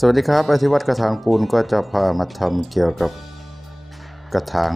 สวัสดีครับอธิวัตรกระถางปูนก็จะพามาทำเกี่ยวกับกระถาง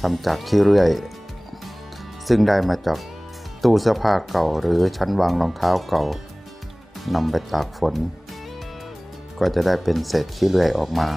ทำจากขี้เลื่อย ซึ่งได้มาจากตู้เสื้อผ้าเก่า หรือชั้นวางรองเท้าเก่านำไปตากฝน ก็จะได้เป็นเศษขี้เลื่อยออกมา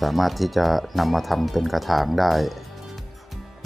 สามารถที่จะนำมาทำเป็นกระถางได้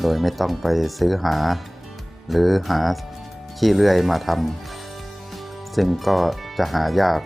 โดยไม่ต้องไปซื้อหา หรือหาขี้เลื่อยมาทำซึ่งก็จะหายาก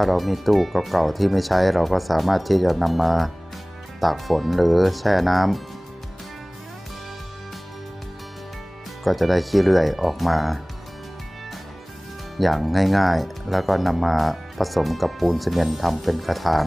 ถ้าเรามีตู้เก่าๆที่ไม่ใช้เราก็สามารถที่จะนำมาตากฝนหรือแช่น้ำก็จะได้ขี้เลื่อยออกมา อย่างง่ายๆ แล้วก็นำมาผสมกับปูนซีเมนต์ทำเป็นกระถาง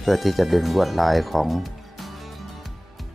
เพื่อที่จะดึงลวดลายของ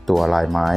ตัวลายไม้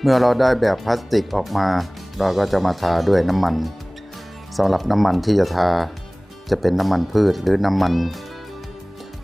เมื่อเราได้แบบพลาสติกออกมา เราก็จะมาทาด้วยน้ำมัน สำหรับน้ำมันที่จะทาจะเป็นน้ำมันพืชหรือน้ำมัน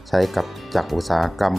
ใช้กับจักอุตสาหกรรม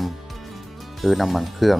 หรือน้ำมันเครื่อง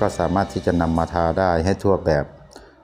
ก็สามารถที่จะนำมาทาได้ให้ทั่วแบบ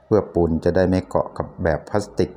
เพื่อปูนจะได้ไม่เกาะกับแบบพลาสติก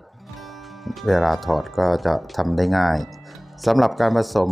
เวลาถอดก็จะทำได้ง่ายสำหรับการผสม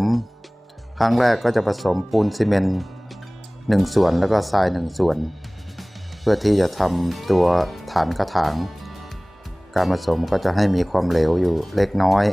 ครั้งแรกก็จะผสมปูนซีเมนต์1ส่วนแล้วก็ทราย 1 ส่วน เพื่อที่จะทำตัวฐานกระถาง การผสมก็จะให้มีความเหลวอยู่เล็กน้อย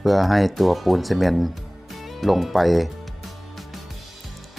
เพื่อให้ตัวปูนซีเมนต์ลงไป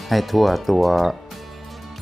ให้ทั่วตัว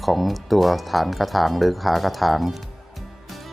ของตัวฐานกระถางหรือขากระถาง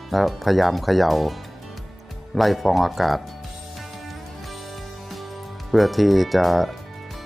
แล้วพยายามเขย่า ไล่ฟองอากาศ เพื่อที่จะ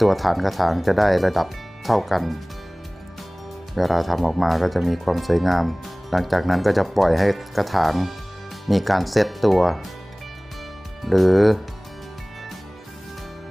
ตัวฐานกระถางจะได้ระดับเท่ากัน เวลาทำออกมาก็จะมีความสวยงาม หลังจากนั้นก็จะปล่อยให้กระถาง มีการเซตตัว หรือ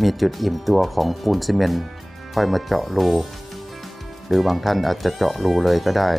มีจุดอิ่มตัวของปูนซีเมนต์ค่อยมาเจาะรู หรือบางท่านอาจจะเจาะรูเลยก็ได้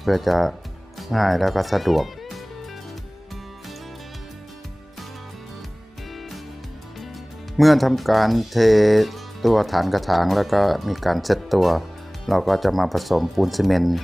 เพื่อจะง่ายแล้วก็สะดวกเมื่อทำการเทตัวฐานกระถางแล้วก็มีการเซตตัว เราก็จะมาผสมปูนซีเมนต์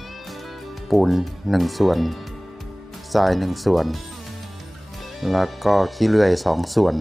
ปูน 1 ส่วน ทราย 1 ส่วน แล้วก็ขี้เลื่อย 2 ส่วน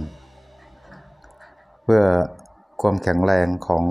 เพื่อความแข็งแรงของ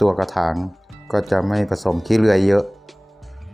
ตัวกระถางก็จะไม่ผสมขี้เลื่อยเยอะ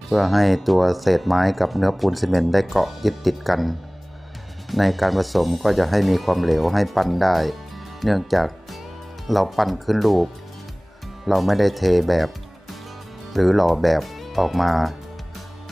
เพื่อให้ตัวเศษไม้กับเนื้อปูนซีเมนต์ได้เกาะยึดติดกัน ในการผสมก็จะให้มีความเหลวให้ปั้นได้ เนื่องจากเราปั้นขึ้นรูป เราไม่ได้เทแบบ หรือหล่อแบบออกมา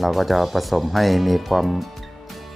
เราก็จะผสมให้มีความ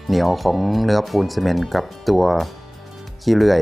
เหนียวของเนื้อปูนซีเมนต์กับตัวขี้เลื่อย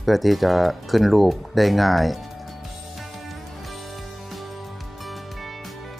เพื่อที่จะขึ้นรูปได้ง่าย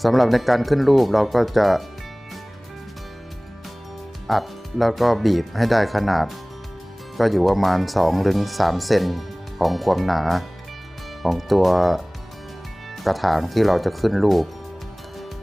สำหรับในการขึ้นรูปเราก็จะอัดแล้วก็บีบให้ได้ขนาด ก็อยู่ประมาณ 2-3ถึงเซนของความหนาของตัวกระถางที่เราจะขึ้นรูป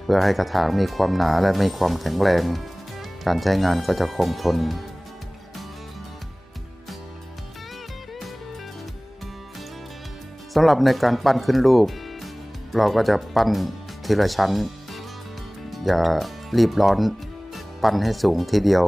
เพื่อให้กระถางมีความหนาและมีความแข็งแรง การใช้งานก็จะคงทน สำหรับในการปั้นขึ้นรูป เราก็จะปั้นทีละชั้น อย่ารีบร้อนปั้นให้สูงทีเดียว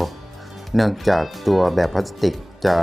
เนื่องจากตัวแบบพลาสติกจะ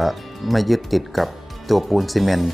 ไม่ยึดติดกับตัวปูนซีเมนต์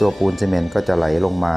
ตัวปูนซีเมนต์ก็จะไหลลงมา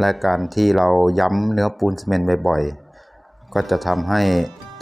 และการที่เราย้ำเนื้อปูนซีเมนต์บ่อยๆ ก็จะทำให้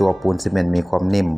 ตัวปูนซีเมนต์มีความนิ่ม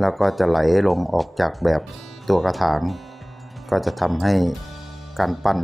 แล้วก็จะไหลลงออกจากแบบตัวกระถาง ก็จะทำให้การปั้น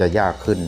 จะยากขึ้น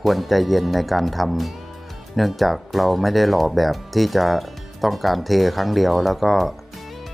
ควรใจเย็นในการทำเนื่องจากเราไม่ได้หล่อแบบที่จะต้องการเทครั้งเดียว แล้วก็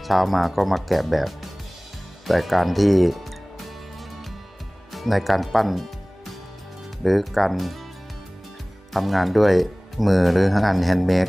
เช้ามาก็มาแกะแบบ แต่การที่ในการปั้น หรือการทำงานด้วยมือหรืองานแฮนด์เมด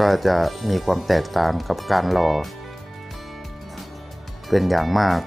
ก็จะมีความแตกต่างกับการหล่อ เป็นอย่างมาก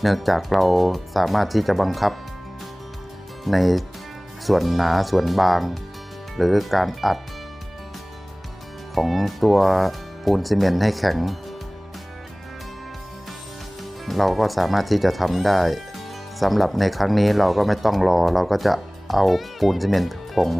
เนื่องจากเราสามารถที่จะบังคับ ในส่วนหนาส่วนบาง หรือการอัด ของตัวปูนซีเมนต์ให้แข็ง เราก็สามารถที่จะทำได้ สำหรับในครั้งนี้เราก็ไม่ต้องรอ เราก็จะเอาปูนซีเมนต์ผง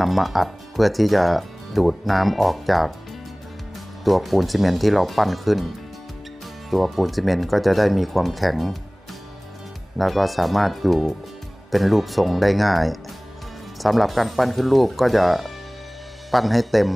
นำมาอัดเพื่อที่จะดูดน้ำออกจากตัวปูนซีเมนต์ที่เราปั้นขึ้น ตัวปูนซีเมนต์ก็จะได้มีความแข็ง แล้วก็สามารถอยู่เป็นรูปทรงได้ง่ายสำหรับการปั้นขึ้นรูปก็จะปั้นให้เต็ม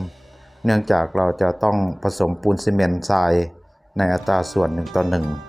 เนื่องจากเราจะต้องผสมปูนซีเมนต์ทรายในอัตราส่วน1ต่อ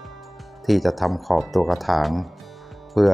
1ที่จะทำขอบตัวกระถาง เพื่อ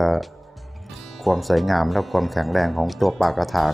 ความสวยงามและความแข็งแรงของตัวปากกระถาง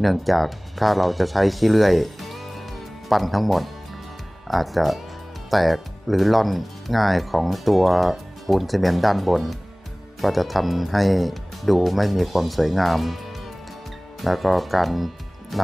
เนื่องจากถ้าเราจะใช้ขี้เลื่อยปั้นทั้งหมด อาจจะแตกหรือล่อนง่ายของตัวปูนซีเมนต์ด้านบน ก็จะทำให้ดูไม่มีความสวยงาม แล้วก็การน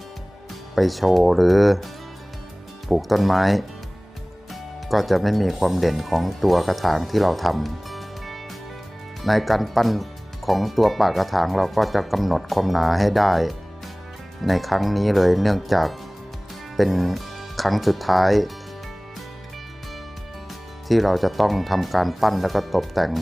ำไปโชว์หรือปลูกต้นไม้ ก็จะไม่มีความเด่นของตัวกระถางที่เราทำ ในการปั้นของตัวปากกระถางเราก็จะกำหนดความหนาให้ได้ ในครั้งนี้เลยเนื่องจากเป็นครั้งสุดท้าย ที่เราจะต้องทำการปั้นแล้วก็ตกแต่ง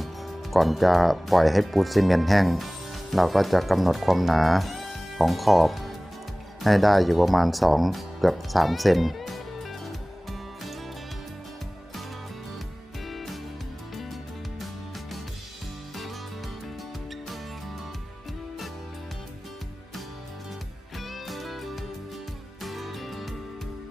ก่อนจะปล่อยให้ปูนซีเมนต์แห้ง เราก็จะกำหนดความหนาของขอบ ให้ได้อยู่ประมาณ 2 เกือบ 3 เซน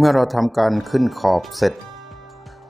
เมื่อเราทำการขึ้นขอบเสร็จ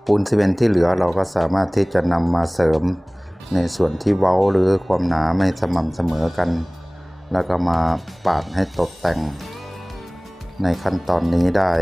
ปูนซีเมนที่เหลือเราก็สามารถที่จะนำมาเสริม ในส่วนที่เว้าหรือความหนาไม่สม่ำเสมอกัน แล้วก็มาปาดให้ตกแต่ง ในขั้นตอนนี้ได้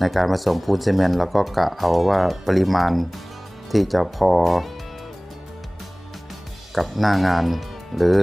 ในการผสมปูนซีเมนเราก็กะเอาว่าปริมาณที่จะพอ กับหน้างาน หรือ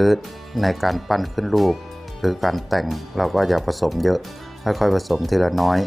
ในการปั้นขึ้นรูป หรือการแต่งเราก็อย่าผสมเยอะค่อยๆผสมทีละน้อย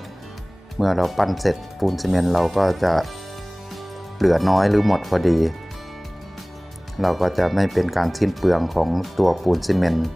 เมื่อเราปั้นเสร็จปูนซีเมนต์เราก็จะเหลือน้อยหรือหมดพอดี เราก็จะไม่เป็นการสิ้นเปลืองของตัวปูนซีเมนต์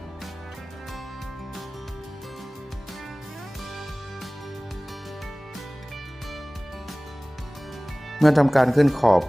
เมื่อทำการขึ้นขอบ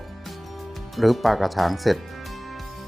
หรือปากกระถางเสร็จ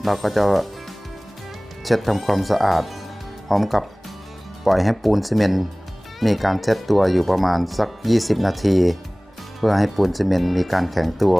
เราก็จะเช็ดทำความสะอาด พร้อมกับปล่อยให้ปูนซีเมนต์ มีการเช็ดตัวอยู่ประมาณสัก 20 นาที เพื่อให้ปูนซีเมนต์มีการแข็งตัว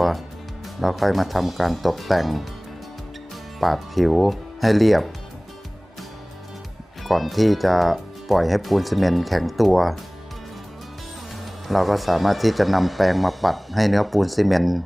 เราค่อยมาทำการตกแต่ง ปาดผิวให้เรียบ ก่อนที่จะปล่อยให้ปูนซีเมนต์แข็งตัว เราก็สามารถที่จะนำแปรงมาปัดให้เนื้อปูนซีเมนต์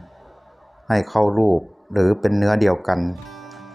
ให้เข้ารูปหรือเป็นเนื้อเดียวกัน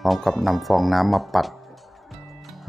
พร้อมกับนำฟองน้ำมาปัด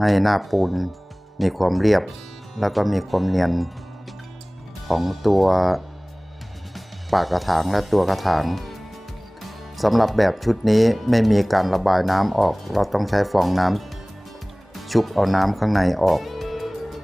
ให้หน้าปูนมีความเรียบ แล้วก็มีความเนียนของตัวปากกระถางและตัวกระถางสำหรับแบบชุดนี้ไม่มีการระบายน้ำออก เราต้องใช้ฟองน้ำชุบเอาน้ำข้างในออก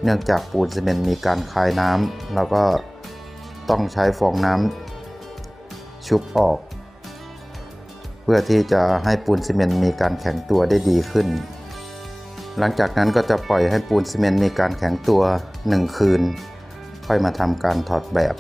เนื่องจากปูนซีเมนต์มีการคายน้ำเราก็ต้องใช้ฟองน้ำชุบออก เพื่อที่จะให้ปูนซีเมนต์มีการแข็งตัวได้ดีขึ้น หลังจากนั้นก็จะปล่อยให้ปูนซีเมนต์มีการแข็งตัว 1 คืน ค่อยมาทำการถอดแบบ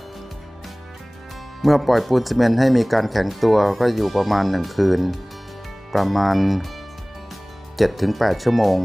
เมื่อปล่อยปูนซีเมนต์ให้มีการแข็งตัวก็อยู่ประมาณ 1 คืน ประมาณ 7-8 ชั่วโมง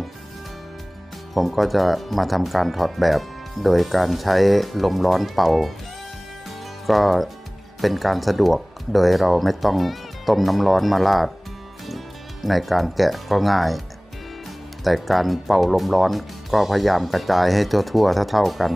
ผมก็จะมาทำการถอดแบบ โดยการใช้ลมร้อนเป่า ก็เป็นการสะดวกโดยเราไม่ต้องต้มน้ำร้อนมาราด ในการแกะก็ง่าย แต่การเป่าลมร้อนก็พยายามกระจายให้ทั่วๆเท่าๆกัน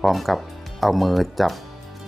พร้อมกับเอามือจับ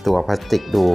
ตัวพลาสติกดู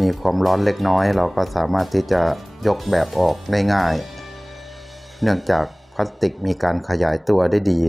มีความร้อนเล็กน้อย เราก็สามารถที่จะยกแบบออกได้ง่าย เนื่องจากพลาสติกมีการขยายตัวได้ดี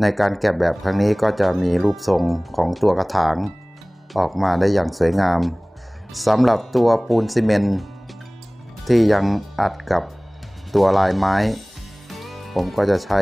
ในการแกะแบบครั้งนี้ก็จะมีรูปทรงของตัวกระถาง ออกมาได้อย่างสวยงามสำหรับตัวปูนซีเมนต์ที่ยังอัดกับตัวลายไม้ ผมก็จะใช้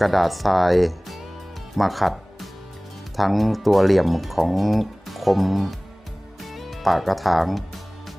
กระดาษทรายมาขัด ทั้งตัวเหลี่ยมของคมปากกระถาง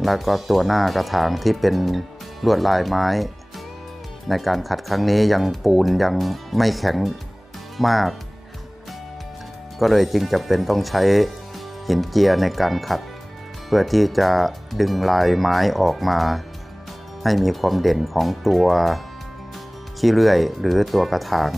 แล้วก็ตัวหน้ากระถางที่เป็นลวดลายไม้ ในการขัดครั้งนี้ยังปูนยังไม่แข็งมาก ก็เลยจึงจะเป็นต้องใช้หินเจียในการขัด เพื่อที่จะดึงลายไม้ออกมา ให้มีความเด่นของตัว ขี้เลื่อย หรือตัวกระถาง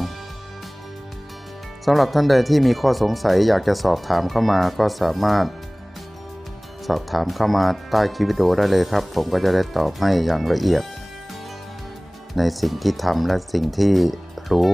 สำหรับท่านใดที่มีข้อสงสัยอยากจะสอบถามเข้ามาก็สามารถ สอบถามเข้ามาใต้คลิปวิดีโอได้เลยครับ ผมก็จะได้ตอบให้อย่างละเอียด ในสิ่งที่ทำและสิ่งที่รู้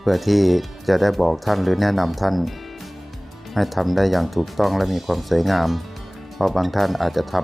เพื่อที่จะได้บอกท่านหรือแนะนำท่าน ให้ทำได้อย่างถูกต้องและมีความสวยงาม เพราะบางท่านอาจจะท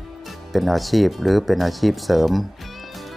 ำเป็นอาชีพหรือเป็นอาชีพเสริม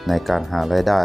ในการหารายได้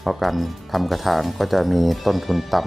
เพราะการทำกระถางก็จะมีต้นทุนต่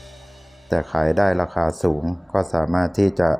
ำแต่ขายได้ราคาสูงก็สามารถที่จะ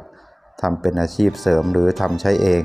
ทำเป็นอาชีพเสริมหรือทำใช้เอง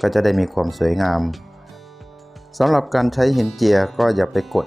ก็จะได้มีความสวยงามสำหรับการใช้หินเจียก็อย่าไปกด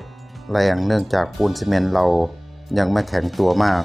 แรงเนื่องจากปูนซีเมนต์เรายังไม่แข็งตัวมาก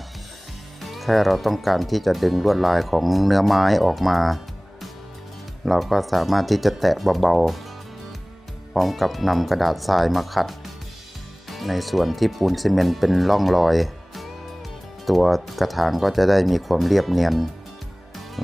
แค่เราต้องการที่จะดึงลวดลายของเนื้อไม้ออกมา เราก็สามารถที่จะแตะเบาๆ ร้อมกับนำกระดาษทรายมาขัด ในส่วนที่ปูนซีเมนต์เป็นร่องรอย ตัวกระถางก็จะได้มีความเรียบเนียน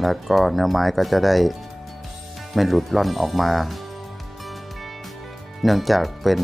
แล้วก็เนื้อไม้ก็จะได้ไม่หลุดล่อนออกมา เนื่องจากเป็น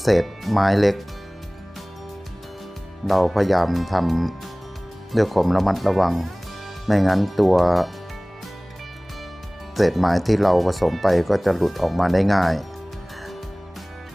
เศษไม้เล็ก เราพยายามทำด้วยความระมัดระวัง ไม่งั้นตัวเศษไม้ที่เราผสมไปก็จะหลุดออกมาได้ง่าย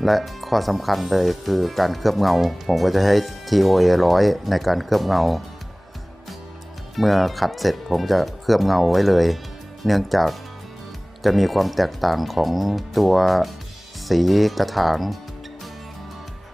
และข้อสำคัญเลยคือการเคลือบเงา ผมก็จะให้ TOA 100 ในการเคลือบเงา เมื่อขัดเสร็จผมจะเคลือบเงาไว้เลย เนื่องจากจะมีความแตกต่างของตัวสีกระถาง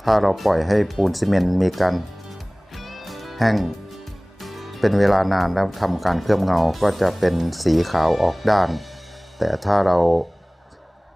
ถ้าเราปล่อยให้ปูนซีเมนต์มีการแห้งเป็นเวลานานแล้วทำการเคลือบเงาก็จะเป็นสีขาวออกด้าน แต่ถ้าเรา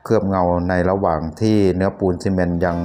เคลือบเงาในระหว่างที่เนื้อปูนซีเมนต์ยัง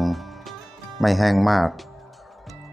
ไม่แห้งมาก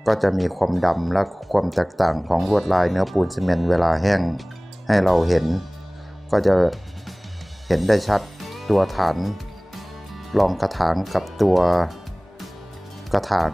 ก็จะมีความดำและความแตกต่างของลวดลายเนื้อปูนซีเมนต์เวลาแห้งให้เราเห็น ก็จะเห็นได้ชัดตัวฐานรองกระถางกับตัวกระถาง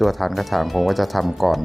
ตัวฐานกระถางผมก็จะทำก่อน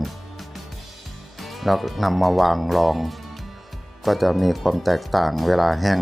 แล้วนำมาวางรอง ก็จะมีความแตกต่างเวลาแห้ง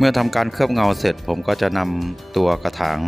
เมื่อทำการเคลือบเงาเสร็จ ผมก็จะนำตัวกระถาง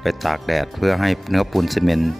ไปตากแดดเพื่อให้เนื้อปูนซีเมนต์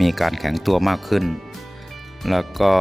มีการแข็งตัวมากขึ้น แล้วก็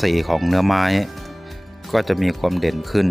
สีของเนื้อไม้ ก็จะมีความเด่นขึ้น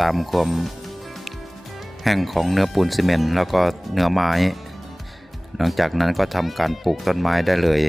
ตามความแห้งของเนื้อปูนซีเมนต์แล้วก็เนื้อไม้ หลังจากนั้นก็ทำการปลูกต้นไม้ได้เลย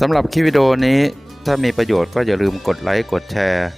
สำหรับคลิปวิดีโอนี้ถ้ามีประโยชน์ก็อย่าลืมกดไลค์กดแชร์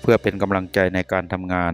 เพื่อเป็นกำลังใจในการทำงาน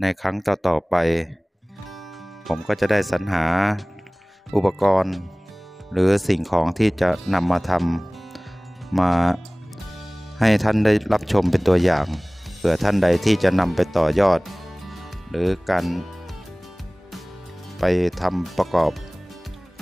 ในครั้งต่อๆไป ผมก็จะได้สรรหาอุปกรณ์ หรือสิ่งของที่จะนำมาทำมาให้ท่านได้รับชมเป็นตัวอย่างเผื่อท่านใดที่จะนำไปต่อยอด หรือการไปทำประกอบ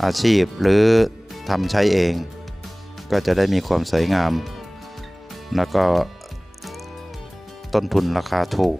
อาชีพหรือทำใช้เอง ก็จะได้มีความสวยงาม แล้วก็ต้นทุนราคาถูก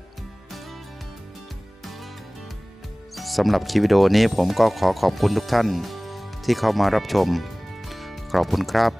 สำหรับคลิปวิดีโอนี้ผมก็ขอขอบคุณทุกท่านที่เข้ามารับชม ขอบคุณครับ